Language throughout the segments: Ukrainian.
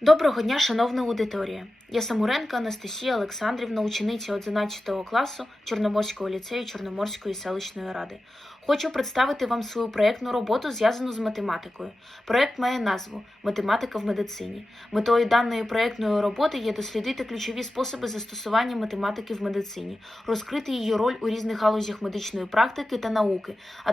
Доброго дня, шановна аудиторія. Я Самуренко Анастасія Олександрівна, учениця 11 класу Чорноморського ліцею Чорноморської селищної ради. Хочу представити вам свою проєктну роботу, зв'язану з математикою. Проєкт має назву Математика в медицині. Метою даної проєктної роботи є дослідити ключові способи застосування математики в медицині, розкрити її роль у різних галузях медичної практики та науки, а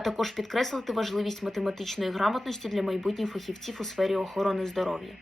також підкреслити важливість математичної грамотності для майбутніх фахівців у сфері охорони здоров'я.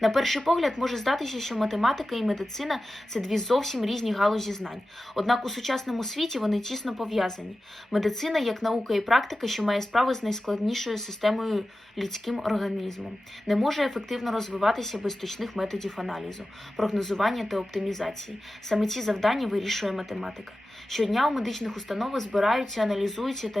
На перший погляд може здатися, що математика і медицина це дві зовсім різні галузі знань. Однак у сучасному світі вони тісно пов'язані. Медицина як наука і практика, що має справи з найскладнішою системою людським організмом, не може ефективно розвиватися без точних методів аналізу, прогнозування та оптимізації. Саме ці завдання вирішує математика. Щодня у медичних установах збираються, аналізуються та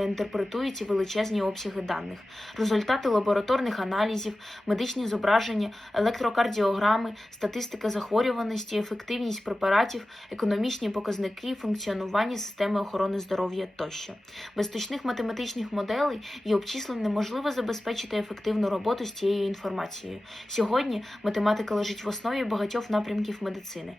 інтерпретуються величезні обсяги даних, результати лабораторних аналізів, медичні зображення, електрокардіограми, статистика захворюваності, ефективність препаратів, економічні показники, функціонування системи охорони здоров'я тощо. Без точних математичних моделей і обчислень неможливо забезпечити ефективну роботу з цією інформацією. Сьогодні математика лежить в основі багатьох напрямків медицини.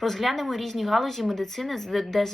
Розглянемо різні галузі медицини, де- де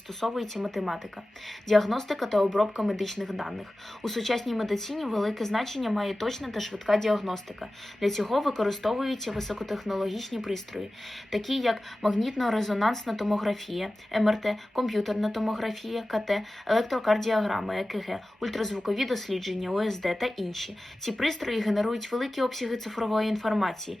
застосовується математика, діагностика та обробка медичних даних. У сучасній медицині велике значення має точна та швидка діагностика. Для цього використовуються високотехнологічні пристрої, такі як магнітно-резонансна томографія, МРТ, комп'ютерна томографія, КТ, електрокардіограми, ЕКГ, ультразвукові дослідження, УСД та інші. Ці пристрої генерують великі обсяги цифрової інформації,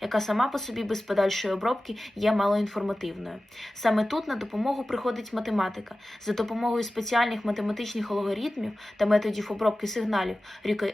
яка сама по собі без подальшої обробки є малоінформативною. Саме тут на допомогу приходить математика. За допомогою спеціальних математичних алгоритмів та методів обробки сигналів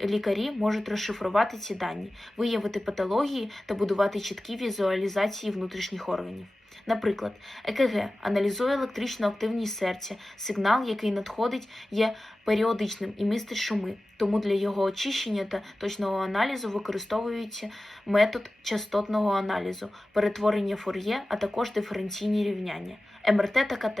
лікарі можуть розшифрувати ці дані, виявити патології та будувати чіткі візуалізації внутрішніх органів. Наприклад, ЕКГ аналізує електричну активність серця. Сигнал, який надходить, є періодичним і містить шуми. Тому для його очищення та точного аналізу використовується метод частотного аналізу, перетворення фур'є, а також диференційні рівняння. МРТ та КТ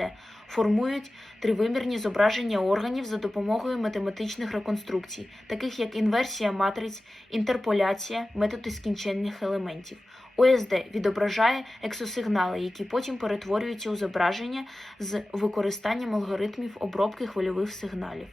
формують тривимірні зображення органів за допомогою математичних реконструкцій, таких як інверсія матриць, інтерполяція, методи скінченних елементів. ОСД відображає ексосигнали, які потім перетворюються у зображення з використанням алгоритмів обробки хвильових сигналів.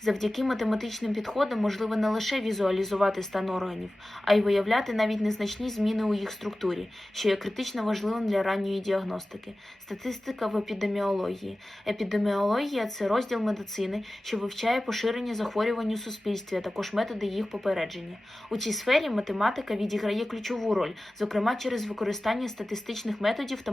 Завдяки математичним підходам можливо не лише візуалізувати стан органів, а й виявляти навіть незначні зміни у їх структурі, що є критично важливим для ранньої діагностики. Статистика в епідеміології. Епідеміологія це розділ медицини, що вивчає поширення захворювань у суспільстві, а також методи їх попередження. У цій сфері математика відіграє ключову роль, зокрема через використання статистичних методів та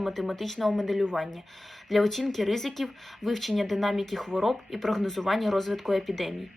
математичного моделювання для оцінки ризиків, вивчення динаміки хвороб і прогнозування розвитку епідемій.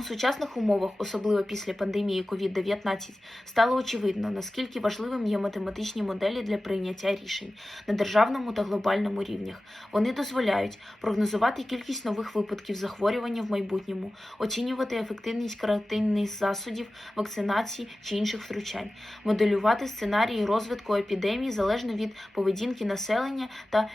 У сучасних умовах, особливо після пандемії COVID-19, стало очевидно, наскільки важливим є математичні моделі для прийняття рішень на державному та глобальному рівнях. Вони дозволяють прогнозувати кількість нових випадків захворювання в майбутньому, оцінювати ефективність карантинних засобів, вакцинації чи інших втручань, моделювати сценарії розвитку епідемії залежно від поведінки населення та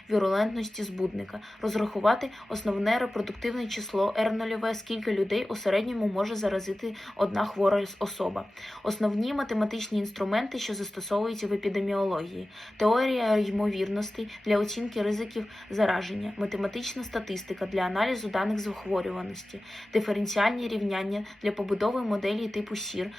вірулентності збудника, розрахувати основне репродуктивне число R0, скільки людей у середньому може заразити одна хвора особа. Основні математичні інструменти, що застосовуються в епідеміології, теорія ймовірностей для оцінки ризиків зараження, математична статистика для аналізу даних захворюваності, диференціальні рівняння для побудови моделі типу СІР,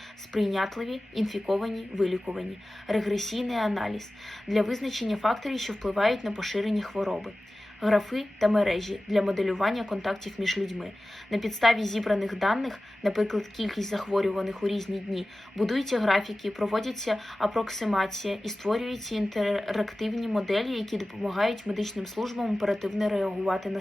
сприйнятливі, інфіковані, вилікувані, регресійний аналіз. Для визначення факторів, що впливають на поширення хвороби. Графи та мережі для моделювання контактів між людьми. На підставі зібраних даних, наприклад, кількість захворюваних у різні дні, будуються графіки, проводяться апроксимація і створюються інтерактивні моделі, які допомагають медичним службам оперативно реагувати на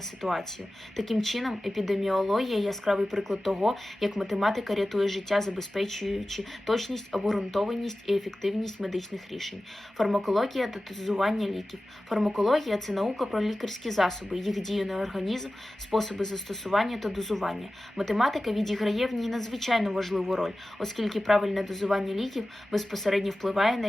ситуацію. Таким чином, епідеміологія яскравий приклад того, як математика рятує життя, забезпечуючи точність, обґрунтованість і ефективність медичних рішень. Фармакологія та дозування ліків. Фармакологія це наука про лікарські лікарські засоби, їх дію на організм, способи застосування та дозування. Математика відіграє в ній надзвичайно важливу роль, оскільки правильне дозування ліків безпосередньо впливає на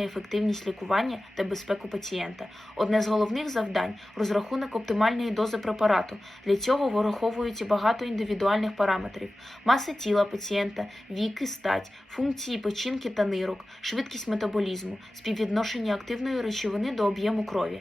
ефективність лікування та безпеку пацієнта. Одне з головних завдань розрахунок оптимальної дози препарату. Для цього враховується багато індивідуальних параметрів: маса тіла пацієнта, вік і стать, функції печінки та нирок, швидкість метаболізму, співвідношення активної речовини до об'єму крові.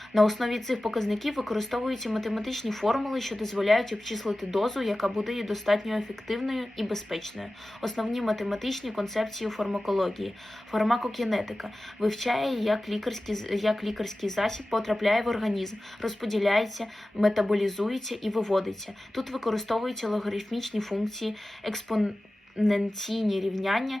На основі цих показників використовуються математичні формули, що дозволяють обчислити дозу, яка буде і достатньо ефективною і безпечною. Основні математичні концепції фармакології. Фармакокінетика вивчає, як лікарський, як лікарський засіб потрапляє в організм, розподіляється, метаболізується і виводиться. Тут використовуються логарифмічні функції, експоненційні рівняння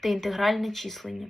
та інтегральне числення.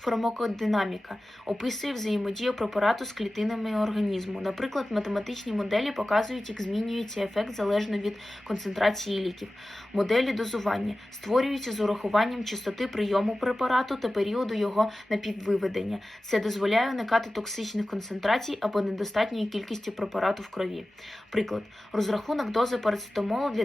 Фармакодинаміка описує взаємодію препарату з клітинами організму. Наприклад, математичні моделі показують, як змінюється ефект залежно від концентрації ліків. Моделі дозування створюються з урахуванням частоти прийому препарату та періоду його напіввиведення. Це дозволяє уникати токсичних концентрацій або недостатньої кількості препарату в крові. Приклад: розрахунок дози парацетамолу для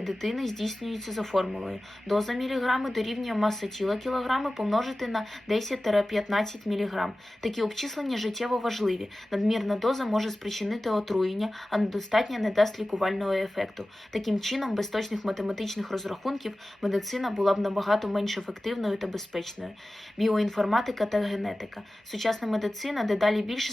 дитини здійснюється за формулою. Доза міліграми дорівнює маса тіла кілограми помножити на 10-15 мг. Такі обчислення життєво важливі. Надмірна доза може спричинити отруєння, а недостатня не дасть лікувального ефекту. Таким чином, без точних математичних розрахунків медицина була б набагато менш ефективною та безпечною. Біоінформатика та генетика. Сучасна медицина дедалі більше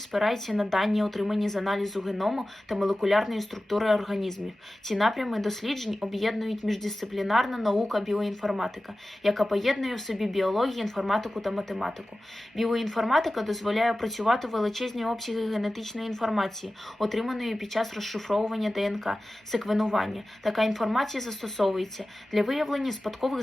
спирається на дані, отримані з аналізу геному та молекулярної структури організмів. Ці напрями досліджень об'єднують міждисциплінарна наука біоінформатика, яка поєднує в собі біологію, інформатику та математику. Біоінформатика дозволяє опрацювати величезні обсяги генетичної інформації, отриманої під час розшифровування ДНК, секвенування. Така інформація застосовується для виявлення спадкових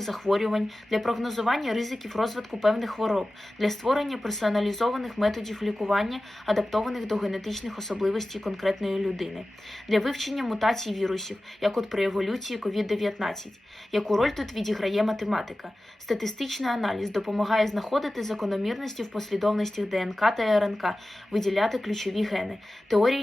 захворювань, для прогнозування ризиків розвитку певних хвороб, для створення персоналізованих методів лікування, адаптованих до генетичних особливостей конкретної людини, для вивчення мутацій вірусів, як от при еволюції COVID-19. Яку роль тут відіграє математика? Статистичний аналіз допомагає знаходити закономірності в послідовностях ДНК та РНК, виділяти ключові гени. Теорія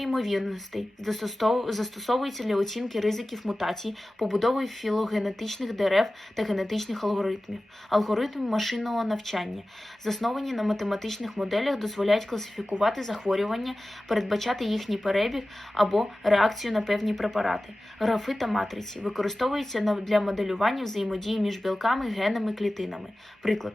ймовірностей застосов- застосовується для оцінки ризиків мутацій, побудови філогенетичних дерев та генетичних алгоритмів. Алгоритми машинного навчання, засновані на математичних моделях, дозволяють класифікувати захворювання, передбачати їхній перебіг або реакцію на певні препарати. Графи та матриці використовуються для моделювання взаємодії між білками, генами, клітинами. Приклад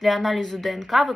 для аналізу ДНК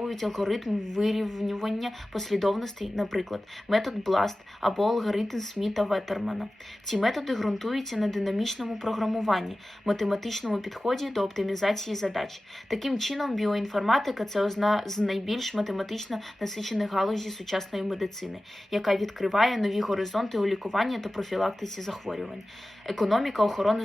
використовують алгоритм вирівнювання послідовностей, наприклад, метод BLAST або алгоритм Сміта Веттермана. Ці методи ґрунтуються на динамічному програмуванні, математичному підході до оптимізації задач. Таким чином, біоінформатика це одна з найбільш математично насичених галузі сучасної медицини, яка відкриває нові горизонти у лікуванні та профілактиці захворювань. Економіка охорони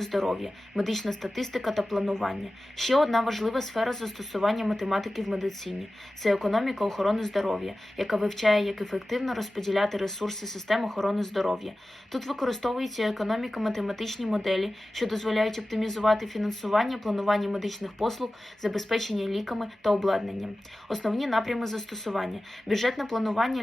здоров'я, медична статистика та планування. Ще одна важлива сфера застосування математики в медицині це економіка охорони здоров'я, яка вивчає, як ефективно розподіляти ресурси систем охорони здоров'я. Тут використовується економіка математичні моделі, що дозволяють оптимізувати фінансування, планування медичних послуг, забезпечення ліками та обладнанням. Основні напрями застосування: бюджетне планування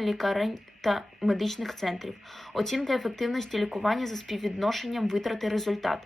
лікарень та медичних центрів, оцінка ефективності лікування за співвідношенням витрати результат,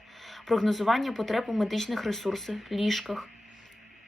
прогнозування потреб у медичних ресурсах, ліжках.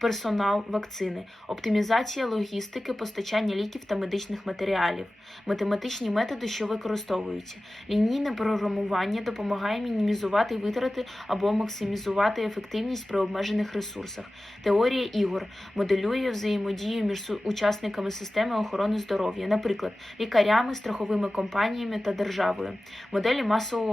Персонал, вакцини, оптимізація логістики, постачання ліків та медичних матеріалів, математичні методи, що використовуються. Лінійне програмування допомагає мінімізувати витрати або максимізувати ефективність при обмежених ресурсах. Теорія ігор моделює взаємодію між учасниками системи охорони здоров'я, наприклад, лікарями, страховими компаніями та державою. Моделі масового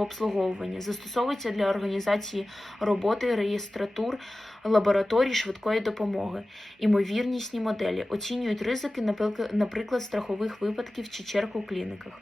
обслуговування застосовуються для організації роботи реєстратур, лабораторій швидкої допомоги. Імовірнісні моделі оцінюють ризики, наприклад, страхових випадків чи черг у клініках.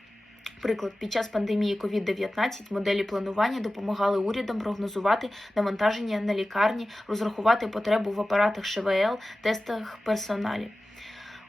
Приклад, під час пандемії COVID-19 моделі планування допомагали урядам прогнозувати навантаження на лікарні, розрахувати потребу в апаратах ШВЛ, тестах персоналі.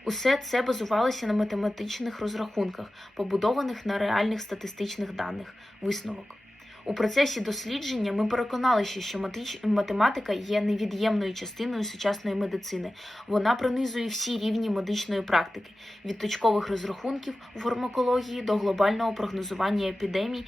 Усе це базувалося на математичних розрахунках, побудованих на реальних статистичних даних. Висновок. У процесі дослідження ми переконалися, що математика є невід'ємною частиною сучасної медицини. Вона пронизує всі рівні медичної практики від точкових розрахунків у фармакології до глобального прогнозування епідемій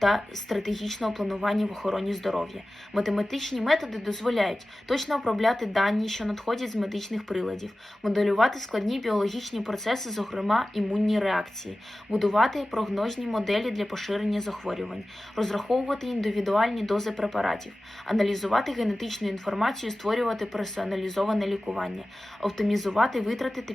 та стратегічного планування в охороні здоров'я. Математичні методи дозволяють точно обробляти дані, що надходять з медичних приладів, моделювати складні біологічні процеси, зокрема імунні реакції, будувати прогнозні моделі для поширення захворювань, розраховувати індивідуальні дози препаратів, аналізувати генетичну інформацію, створювати персоналізоване лікування, оптимізувати витрати та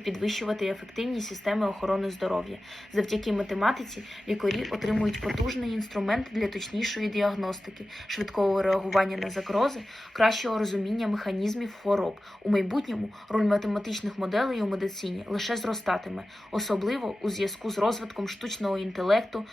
підвищувати ефективність системи охорони здоров'я. Завдяки математиці лікарі отримують потужний інструмент для точнішої діагностики, швидкого реагування на загрози, кращого розуміння механізмів хвороб. У майбутньому роль математичних моделей у медицині лише зростатиме, особливо у зв'язку з розвитком штучного інтелекту,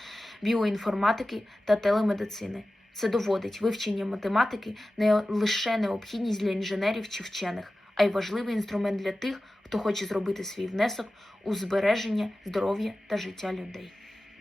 біоінформатики та телемедицини. Це доводить вивчення математики не лише необхідність для інженерів чи вчених, а й важливий інструмент для тих, хто хоче зробити свій внесок у збереження здоров'я та життя людей.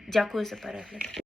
Дякую за перегляд.